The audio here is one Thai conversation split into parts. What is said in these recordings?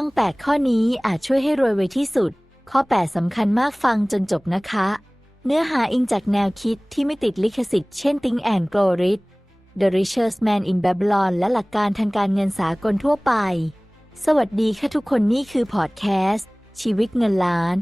ฟัง 8 ข้อนี้อาจช่วยให้รวยไวที่สุด ข้อ 8 สำคัญมากฟังจนจบนะคะ เนื้อหาอิงจากแนวคิดที่ไม่ติดลิขสิทธิ์เช่น Think and Grow Rich The Richest Man in Babylon และหลักการทางการเงินสากลทั่วไป สวัสดีค่ะทุกคนนี่คือพอดแคสต์ ชีวิตเงินล้าน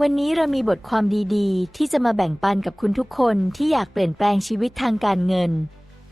วันนี้เรามีบทความดีๆ ที่จะมาแบ่งปันกับคุณทุกคนที่อยากเปลี่ยนแปลงชีวิตทางการเงิน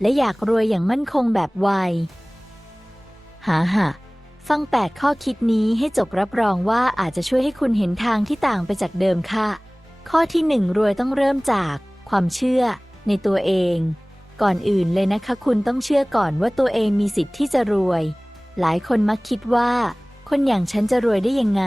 และอยากรวยอย่างมั่นคงแบบไวหาหะ ฟัง 8 ข้อคิดนี้ให้จบรับรองว่าอาจจะช่วยให้คุณเห็นทางที่ต่างไปจากเดิมค่ะ ข้อที่ 1 รวยต้องเริ่มจาก ความเชื่อ ในตัวเอง ก่อนอื่นเลยนะคะ คุณต้องเชื่อก่อนว่าตัวเองมีสิทธิ์ที่จะรวย หลายคนมักคิดว่า คนอย่างฉันจะรวยได้ยังไง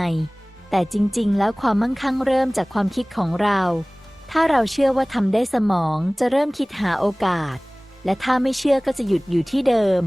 แต่จริง ๆ แล้วความมั่งคั่งเริ่มจากความคิดของเรา ถ้าเราเชื่อว่าทำได้สมองจะเริ่มคิดหาโอกาส และถ้าไม่เชื่อก็จะหยุดอยู่ที่เดิม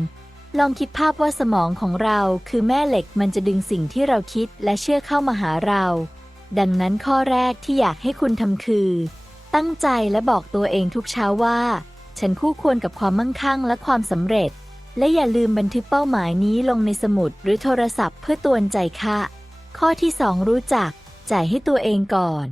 ลองคิดภาพว่าสมองของเราคือแม่เหล็กมันจะดึงสิ่งที่เราคิดและเชื่อเข้ามาหาเรา ดังนั้นข้อแรกที่อยากให้คุณทำคือ ตั้งใจและบอกตัวเองทุกเช้าว่า ฉันคู่ควรกับความมั่งคั่งและความสำเร็จ และอย่าลืมบันทึกเป้าหมายนี้ลงในสมุดหรือโทรศัพท์เพื่อตวนใจค่ะ ข้อที่ 2 รู้จัก จ่ายให้ตัวเองก่อน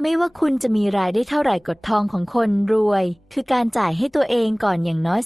ไม่ว่าคุณจะมีรายได้เท่าไหร่กดทองของคนรวย คือการจ่ายให้ตัวเองก่อนอย่างน้อย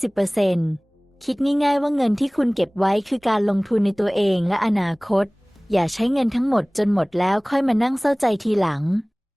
10% คิดง่ายๆว่าเงินที่คุณเก็บไว้คือการลงทุนในตัวเองและอนาคต อย่าใช้เงินทั้งหมดจนหมดแล้วค่อยมานั่งเศร้าใจทีหลัง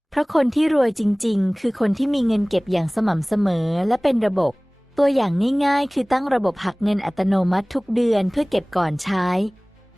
เพราะคนที่รวยจริง ๆ คือคนที่มีเงินเก็บอย่างสม่ำเสมอและเป็นระบบ ตัวอย่างง่ายๆ คือตั้งระบบหักเงินอัตโนมัติทุกเดือนเพื่อเก็บก่อนใช้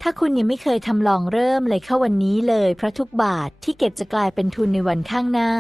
ถ้าคุณยังไม่เคยทำลองเริ่มเลยเข้าวันนี้เลยเพราะทุกบาทที่เก็บจะกลายเป็นทุนในวันข้างหน้า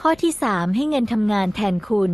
ข้อที่ 3 ให้เงินทำงานแทนคุณ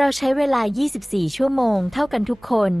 เราใช้เวลา 24 ชั่วโมงเท่ากันทุกคน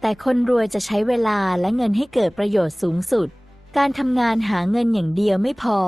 แต่คนรวยจะใช้เวลาและเงินให้เกิดประโยชน์สูงสุด การทำงานหาเงินอย่างเดียวไม่พอ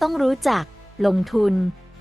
ต้องรู้จัก ลงทุน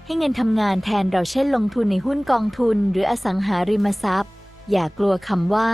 ให้เงินทำงานแทนเราเช่นลงทุนในหุ้นกองทุนหรืออสังหาริมทรัพย์ อย่ากลัวคำว่า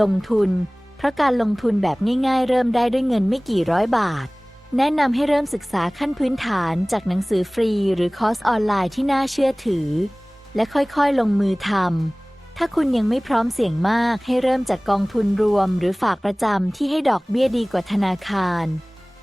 ลงทุน เพราะการลงทุนแบบง่าย ๆ เริ่มได้ด้วยเงินไม่กี่ร้อยบาท แนะนำให้เริ่มศึกษาขั้นพื้นฐานจากหนังสือฟรี หรือคอร์สออนไลน์ที่น่าเชื่อถือ และค่อยๆ ลงมือทำ ถ้าคุณยังไม่พร้อมเสี่ยงมากให้เริ่มจากกองทุนรวม หรือฝากประจำที่ให้ดอกเบี้ยดีกว่าธนาคาร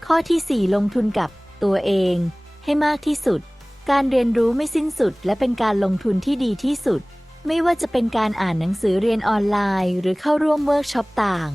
ข้อที่ 4 ลงทุนกับตัวเอง ให้มากที่สุด การเรียนรู้ไม่สิ้นสุด และเป็นการลงทุนที่ดีที่สุด ไม่ว่าจะเป็นการอ่านหนังสือเรียนออนไลน์ หรือเข้าร่วมเวิร์กช็อปต่าง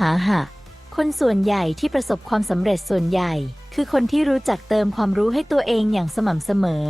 หาหะคนส่วนใหญ่ที่ประสบความสำเร็จส่วนใหญ่ คือคนที่รู้จักเติมความรู้ให้ตัวเองอย่างสม่ำเสมอ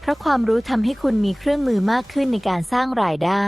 เพราะความรู้ทำให้คุณมีเครื่องมือมากขึ้นในการสร้างรายได้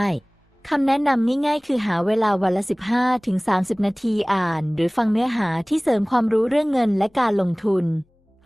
คำแนะนำง่ายๆ คือหาเวลาวันละ 15ถึง30 นาทีอ่าน หรือฟังเนื้อหาที่เสริมความรู้เรื่องเงินและการลงทุน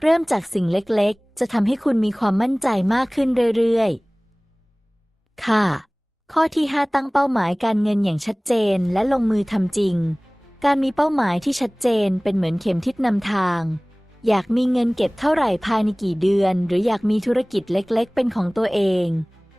เริ่มจากสิ่งเล็กๆ จะทำให้คุณมีความมั่นใจมากขึ้นเรื่อยๆ ค่ะ ข้อที่ 5 ตั้งเป้าหมายการเงินอย่างชัดเจนและลงมือทำจริง การมีเป้าหมายที่ชัดเจนเป็นเหมือนเข็มทิศนำทาง อยากมีเงินเก็บเท่าไหร่ภายในกี่เดือน หรืออยากมีธุรกิจเล็กๆ เป็นของตัวเอง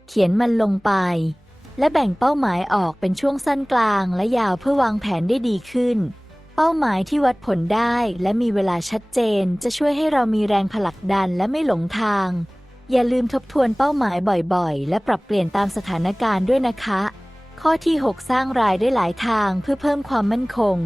เขียนมันลงไป และแบ่งเป้าหมายออกเป็นช่วงสั้นกลางและยาวเพื่อวางแผนได้ดีขึ้น เป้าหมายที่วัดผลได้และมีเวลาชัดเจน จะช่วยให้เรามีแรงผลักดันและไม่หลงทาง อย่าลืมทบทวนเป้าหมายบ่อยๆ และปรับเปลี่ยนตามสถานการณ์ด้วยนะคะ ข้อที่ 6 สร้างรายได้หลายทางเพื่อเพิ่มความมั่นคง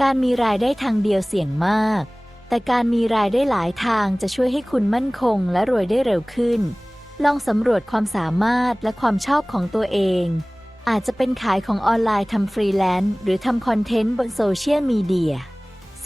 การมีรายได้ทางเดียวเสี่ยงมาก แต่การมีรายได้หลายทางจะช่วยให้คุณมั่นคงและรวยได้เร็วขึ้น ลองสำรวจความสามารถและความชอบของตัวเอง อาจจะเป็นขายของออนไลน์ทำฟรีแลนซ์หรือทำคอนเทนต์บนโซเชียลมีเดีย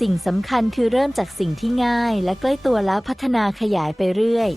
สิ่งสำคัญคือเริ่มจากสิ่งที่ง่าย และใกล้ตัวแล้วพัฒนาขยายไปเรื่อย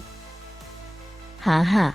หาหะ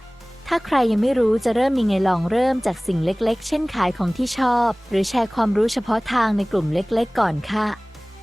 ถ้าใครยังไม่รู้จะเริ่มยังไงลองเริ่มจากสิ่งเล็กๆ เช่นขายของที่ชอบ หรือแชร์ความรู้เฉพาะทางในกลุ่มเล็กๆ ก่อนค่ะ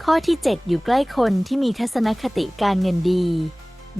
ข้อที่ 7 อยู่ใกล้คนที่มีทัศนคติการเงินดี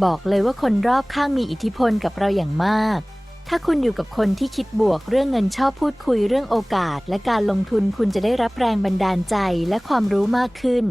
บอกเลยว่าคนรอบข้างมีอิทธิพลกับเราอย่างมาก ถ้าคุณอยู่กับคนที่คิดบวกเรื่องเงินชอบพูดคุยเรื่องโอกาส และการลงทุนคุณจะได้รับแรงบันดาลใจและความรู้มากขึ้น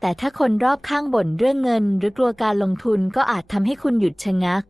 แต่ถ้าคนรอบข้างบ่นเรื่องเงิน หรือกลัวการลงทุนก็อาจทำให้คุณหยุดชะงัก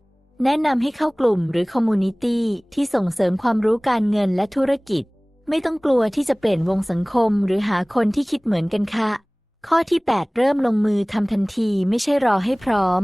แนะนำให้เข้ากลุ่มหรือคอมมูนิตี้ที่ส่งเสริมความรู้การเงินและธุรกิจ ไม่ต้องกลัวที่จะเปลี่ยนวงสังคม หรือหาคนที่คิดเหมือนกันค่ะ ข้อที่ 8 เริ่มลงมือทำทันทีไม่ใช่รอให้พร้อม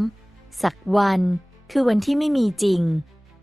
สักวัน คือวันที่ไม่มีจริง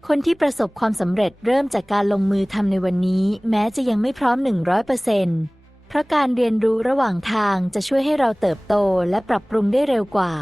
คนที่ประสบความสำเร็จเริ่มจากการลงมือทำในวันนี้ แม้จะยังไม่พร้อม 100%เพเพราะการเรียนรู้ระหว่างทางจะช่วยให้เราเติบโตและปรับปรุงได้เร็วกว่า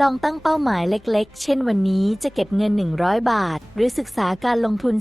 ลองตั้งเป้าหมายเล็กๆ เช่นวันนี้จะเก็บเงิน 100 บาท หรือศึกษาการลงทุน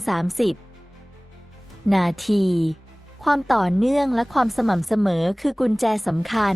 30 นาที ความต่อเนื่องและความสม่ำเสมอคือกุญแจสำคัญ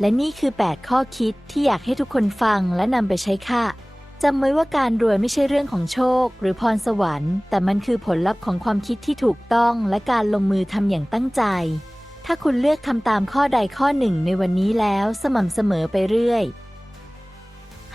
และนี่คือ 8 ข้อคิดที่อยากให้ทุกคนฟังและนำไปใช้ค่ะจำไว้ว่าการรวยไม่ใช่เรื่องของโชค หรือพรสวรรค์ แต่มันคือผลลัพธ์ของความคิดที่ถูกต้อง และการลงมือทำอย่างตั้งใจ ถ้าคุณเลือกทำตามข้อใดข้อหนึ่งในวันนี้แล้วสม่ำเสมอไปเรื่อย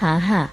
หาหะ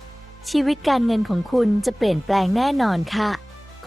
ชีวิตการเงินของคุณจะเปลี่ยนแปลงแน่นอนค่ะ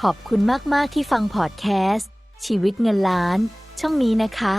ขอบคุณมาก ๆ ที่ฟังพอดแคสต์ ชีวิตเงินล้าน ช่องนี้นะคะ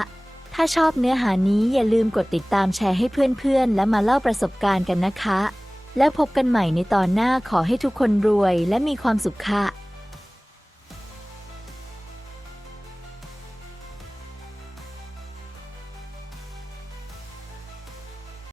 ถ้าชอบเนื้อหานี้อย่าลืมกดติดตามแชร์ให้เพื่อนๆ และมาเล่าประสบการณ์กันนะคะ แล้วพบกันใหม่ในตอนหน้าขอให้ทุกคนรวยและมีความสุขค่ะ